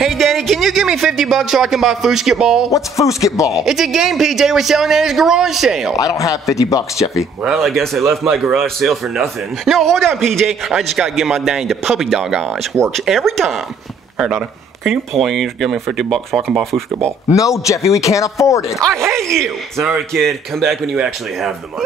Hey, Danny, can you give me 50 bucks so I can buy Foosketball? What's Foosketball? It's a game PJ was selling at his garage sale. I don't have 50 bucks, Jeffy. Well, I guess I left my garage sale for nothing. No, hold on, PJ. I just gotta give my Danny the puppy dog eyes. Works every time. Hey, Daddy, can you please give me 50 bucks so I can buy Foosketball? No, Jeffy, we can't afford it. I hate you! Sorry, kid. Come back when you actually have the money.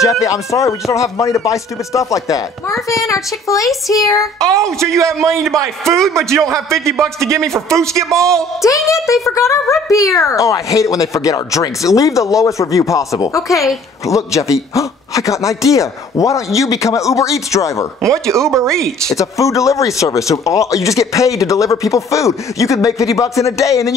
Jeffy, I'm sorry, we just don't have money to buy stupid stuff like that. Mario, our Chick-fil-A's here. Oh, so you have money to buy food, but you don't have 50 bucks to give me for Foosketball? Dang it, they forgot our root beer. Oh, I hate it when they forget our drinks. Leave the lowest review possible. Okay. Look, Jeffy, I got an idea. Why don't you become an Uber Eats driver? What you Uber Eats? It's a food delivery service, so all, you just get paid to deliver people food. You could make 50 bucks in a day, and then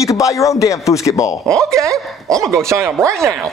you can buy your own damn Foosketball. Okay, I'm gonna go sign up right now.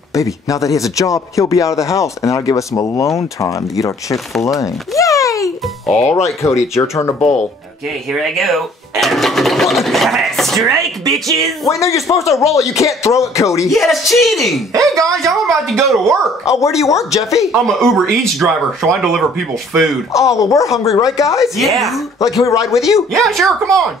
Baby, now that he has a job, he'll be out of the house, and that'll give us some alone time to eat our Chick-fil-A. Yay! All right, Cody, it's your turn to bowl. Okay, here I go. Strike, bitches! Wait, no, you're supposed to roll it. You can't throw it, Cody. Yeah, that's cheating. Hey guys, I'm about to go to work. Oh, where do you work, Jeffy? I'm an Uber Eats driver, so I deliver people's food. Oh, well, we're hungry, right, guys? Yeah. Like, can we ride with you? Yeah, sure, come on.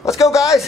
Let's go, guys.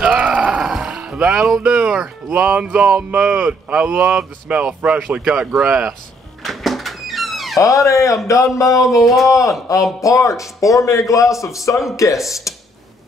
Ah. That'll do her. Lawn's all mowed. I love the smell of freshly cut grass. Honey, I'm done mowing the lawn. I'm parched. Pour me a glass of Sunkist.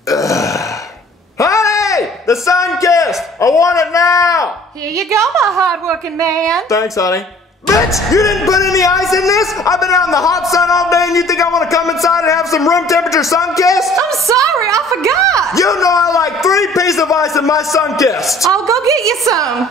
Honey, the Sunkist. I want it now. Here you go, my hardworking man. Thanks, honey. Bitch, you didn't put any ice in this? I've been out in the hot sun all day and you think I want to come inside and have some room temperature Sunkist? I'm sorry, I forgot. You know Three pieces of my Sunkist. I'll go get you some.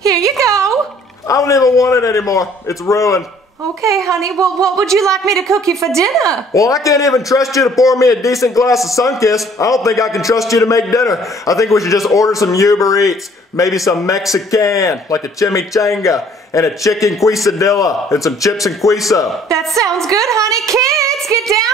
Here you go. I don't even want it anymore. It's ruined. Okay, honey, well, what would you like me to cook you for dinner? Well, I can't even trust you to pour me a decent glass of Sunkist. I don't think I can trust you to make dinner. I think we should just order some Uber Eats. Maybe some Mexican, like a chimichanga, and a chicken quesadilla, and some chips and queso. That sounds good, honey. Kids, get down.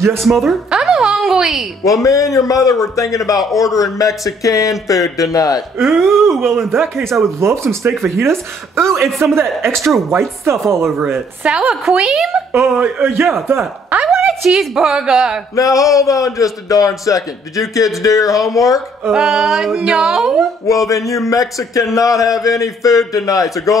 Yes, mother? I'm hungry. Well, me and your mother were thinking about ordering Mexican food tonight. Ooh, well in that case I would love some steak fajitas. Ooh, and some of that extra white stuff all over it. Sour cream? Uh, uh yeah, that. I want a cheeseburger. Now, hold on just a darn second. Did you kids do your homework? Uh, no. Well, then you Mexican not have any food tonight, so go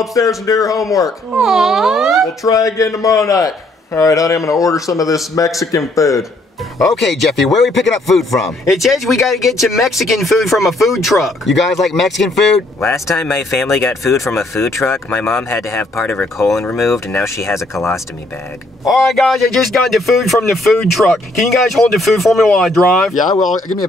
upstairs and do your homework. Aww. We'll try again tomorrow night. All right, honey, I'm gonna order some of this Mexican food. Okay, Jeffy, where are we picking up food from? It says we gotta get some Mexican food from a food truck. You guys like Mexican food? Last time my family got food from a food truck, my mom had to have part of her colon removed, and now she has a colostomy bag. Alright guys, I just got the food from the food truck. Can you guys hold the food for me while I drive? Yeah, well, give me a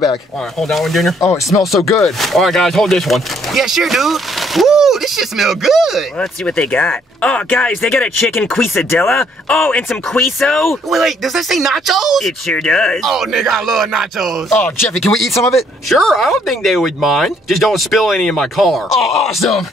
bag. Alright, hold that one, Junior. Oh, it smells so good. Alright guys, hold this one. Yeah, sure, dude. Woo, this shit smell good. Well, let's see what they got. Oh, guys, they got a chicken quesadilla. Oh, and some queso. Wait, wait, does that say nachos? It sure does. Oh, nigga, I love nachos. Oh, Jeffy, can we eat some of it? Sure, I don't think they would mind. Just don't spill any in my car. Oh, awesome.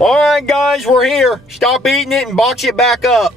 Alright guys, we're here. Stop eating it and box it back up.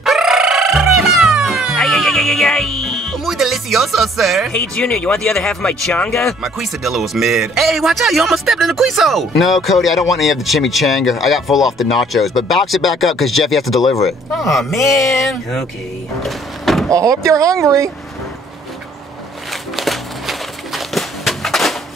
Muy delicioso, sir. Hey, Junior, you want the other half of my chonga? My quesadilla was mid. Hey, watch out, you almost stepped in the queso. No, Cody, I don't want any of the chimichanga. I got full off the nachos, but box it back up because Jeffy has to deliver it. Oh, man. Okay. I hope you're hungry.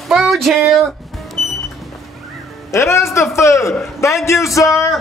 Food's here. It is the food. Thank you, sir.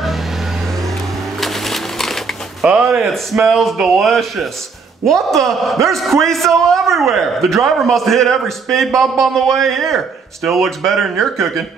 Honey, it smells delicious. What the? There's queso everywhere. The driver must have hit every speed bump on the way here. Still looks better than your cooking.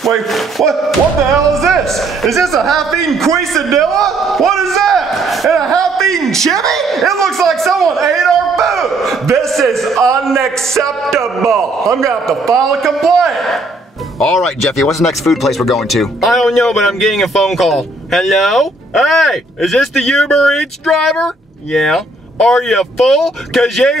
Wait, what? What the hell is this? Is this a half-eaten quesadilla? What is that? And a half-eaten chimney? It looks like someone ate our food. This is unacceptable. I'm gonna have to file a complaint. All right, Jeffy, what's the next food place we're going to? I don't know, but I'm getting a phone call. Hello? Hey, is this the Uber Eats driver? Yeah. Are you full? Cause you ate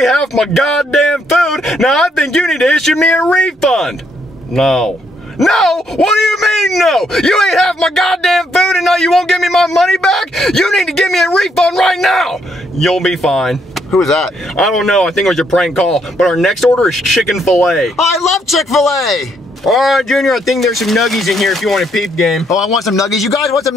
half my goddamn food. Now I think you need to issue me a refund. No. No! What do you mean no? You ain't half my goddamn food and now you won't give me my money back? You need to give me a refund right now! You'll be fine. Who is that? I don't know, I think it was a prank call, but our next order is chicken filet. I love Chick-fil-A. All right, Junior, I think there's some nuggies in here if you want a peep game. Oh, I want some nuggies. You guys want some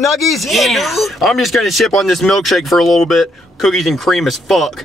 nuggies? Yeah, dude. I'm just gonna sip on this milkshake for a little bit. Cookies and cream as fuck.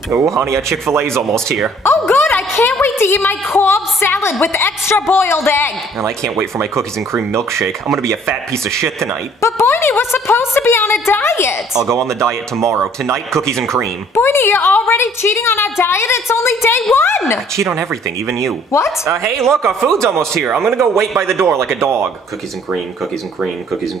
Oh, honey, a Chick-fil-A's almost here. Oh, good. I can't wait to eat my Cobb salad with extra boiled egg. And I can't wait for my cookies and cream milkshake. I'm gonna be a fat piece of shit tonight. But Boydie was supposed to be on a diet. I'll go on the diet tomorrow. Tonight, cookies and cream. Boydie, you're already cheating on our diet. It's only day one. I Cheat on everything, even you. What? Uh, hey, look, our food's almost here. I'm gonna go wait by the door like a dog. Cookies and cream, cookies and cream, cookies and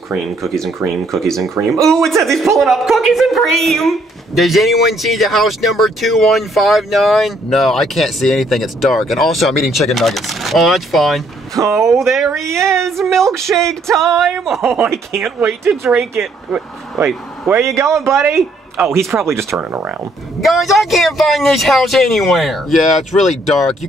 cream, cookies and cream, cookies and cream. Ooh, it says he's pulling up cookies and cream. Does anyone see the house number 2159? No, I can't see anything. It's dark. And also, I'm eating chicken nuggets. Oh, that's fine. Oh, there he is! Milkshake time! Oh, I can't wait to drink it. Wait, wait, where are you going, buddy? Oh, he's probably just turning around. Guys, I can't find this house anywhere. Yeah, it's really dark. You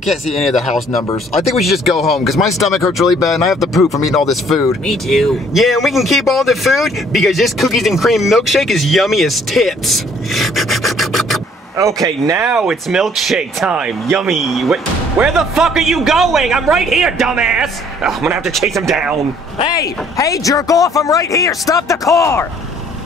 can't see any of the house numbers. I think we should just go home because my stomach hurts really bad and I have to poop from eating all this food. Me too. Yeah, and we can keep all the food because this cookies and cream milkshake is yummy as tits. Okay, now it's milkshake time. Yummy. Wh- where the fuck are you going? I'm right here, dumbass. Ugh, I'm gonna have to chase him down. Hey, hey, jerk off! I'm right here. Stop the car.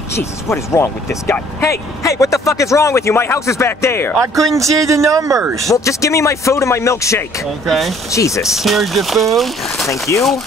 Jesus, what is wrong with this guy? Hey, hey, what the fuck is wrong with you? My house is back there. I couldn't see the numbers. Well, just give me my food and my milkshake. Okay. Jesus. Here's the food, Thank you.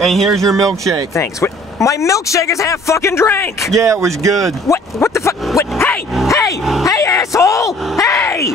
and here's your milkshake. Thanks. What? My milkshake is half fucking drank. Yeah, it was good. What? What the fuck? What? Hey! Hey! Hey, asshole! Hey!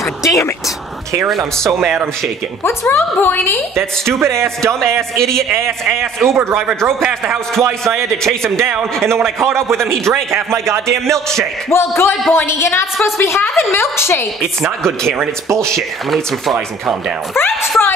God damn it! Karen, I'm so mad I'm shaking. What's wrong, Boydie? That stupid ass, dumb ass, idiot ass, ass Uber driver drove past the house twice and I had to chase him down, and then when I caught up with him, he drank half my goddamn milkshake. Well, good, Boydie. You're not supposed to be having milkshake. It's not good, Karen. It's bullshit. I'm gonna eat some fries and calm down. French fries,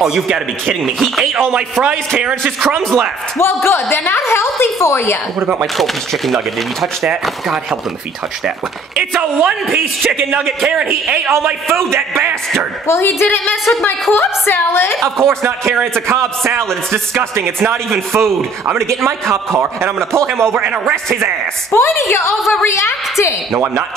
Oh, you've got to be kidding me. He ate all my fries, Karen. It's just crumbs left. Well, good. They're not healthy for you. What about my 12 piece chicken nugget? Did he touch that? God help him if he touched that. It's a one piece chicken nugget, Karen. He ate all my food, that bastard. Well, he didn't mess with my Cobb salad. Of course not, Karen. It's a Cobb salad. It's disgusting. It's not even food. I'm gonna get in my cop car and I'm gonna pull him over and arrest his ass. Boydie, you're overreacting. No, I'm not,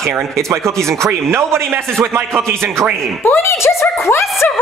Karen. It's my cookies and cream. Nobody messes with my cookies and cream. Boydie, just request a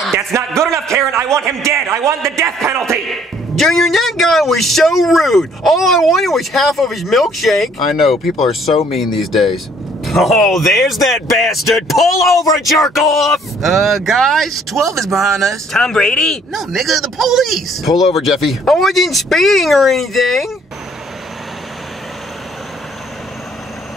refund. That's not good enough, Karen. I want him dead. I want the death penalty. Junior, that guy was so rude. All I wanted was half of his milkshake. I know, people are so mean these days. Oh, there's that bastard. Pull over, jerk off. Uh, guys, 12 is behind us. Tom Brady? No, nigga, the police. Pull over, Jeffy. I wasn't speeding or anything.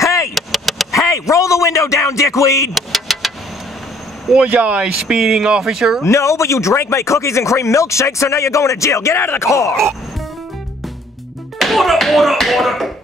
Hey! Hey, roll the window down, dickweed! Was I speeding, officer? No, but you drank my cookies and cream milkshake, so now you're going to jail. Get out of the car! Order, order, order.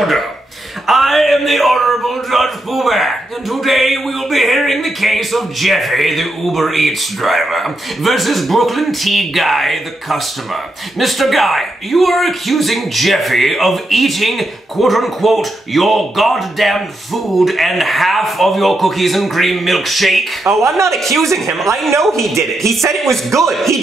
Order. I am the Honorable Judge Puback, and today we will be hearing the case of Jeffy, the Uber Eats driver, versus Brooklyn T. Guy, the customer. Mr. Guy, you are accusing Jeffy of eating, quote unquote, your goddamn food and half of your cookies and cream milkshake. Oh, I'm not accusing him. I know he did it. He said it was good. He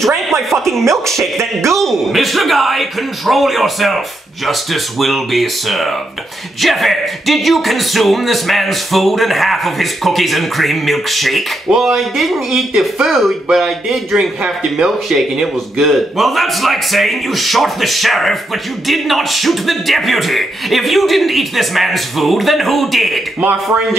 drank my fucking milkshake, that goon! Mr. Guy, control yourself. Justice will be served. Jeffy, did you consume this man's food and half of his cookies and cream milkshake? Well, I didn't eat the food, but I did drink half the milkshake and it was good. Well, that's like saying you shot the sheriff, but you did not shoot the deputy. If you didn't eat this man's food, then who did? My friends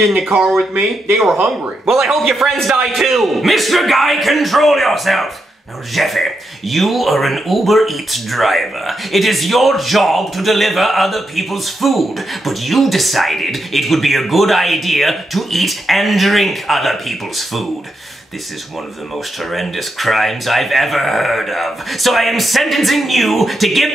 in the car with me, they were hungry. Well, I hope your friends die too! Mr. Guy, control yourself. Jeffy, you are an Uber Eats driver. It is your job to deliver other people's food, but you decided it would be a good idea to eat and drink other people's food. This is one of the most horrendous crimes I've ever heard of. So I am sentencing you to give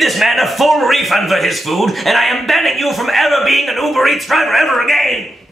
this man a full refund for his food, and I am banning you from ever being an Uber Eats driver ever again.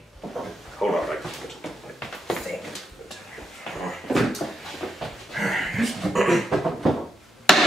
Hold on.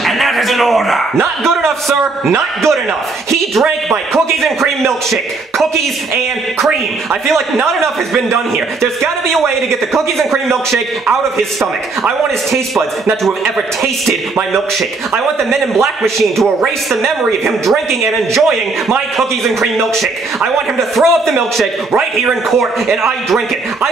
And that is an order. Not good enough, sir. Not good enough. He drank my cookies and cream milkshake. Cookies and cream. I feel like not enough has been done here. There's got to be a way to get the cookies and cream milkshake out of his stomach. I want his taste buds not to have ever tasted my milkshake. I want the Men in Black machine to erase the memory of him drinking and enjoying my cookies and cream milkshake. I want him to throw up the milkshake right here in court and I drink it. I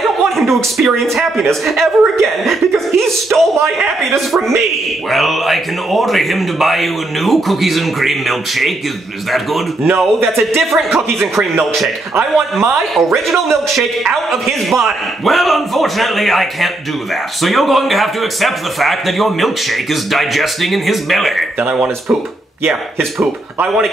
don't want him to experience happiness ever again because he stole my happiness from me. Well, I can order him to buy you a new cookies and cream milkshake. Is, is that good? No, that's a different cookies and cream milkshake. I want my original milkshake out of his body. Well, unfortunately, I can't do that. So you're going to have to accept the fact that your milkshake is digesting in his belly. Then I want his poop. Yeah, his poop. I want to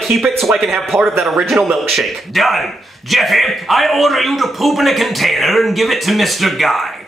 keep it so I can have part of that original milkshake. Done. Jeffy, I order you to poop in a container and give it to Mr. Guy.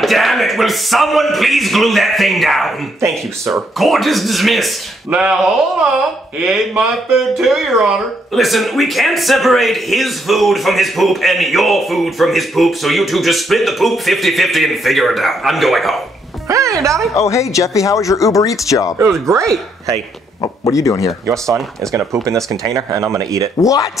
God damn it! Will someone please glue that thing down? Thank you, sir. Court is dismissed. Now hold on. He ate my food too, Your Honor. Listen, we can't separate his food from his poop and your food from his poop, so you two just split the poop 50 50 and figure it out. I'm going home. Hey, Daddy. Oh, hey, Jeffy, how was your Uber Eats job? It was great. Hey, Oh, what are you doing here? your son is gonna poop in this container and I'm gonna eat it. What?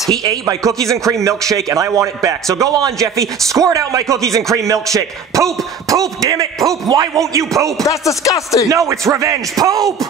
He ate my cookies and cream milkshake and I want it back. So go on, Jeffy. Squirt out my cookies and cream milkshake. Poop! Poop! Damn it! Poop! Why won't you poop? That's disgusting! No, it's revenge! Poop!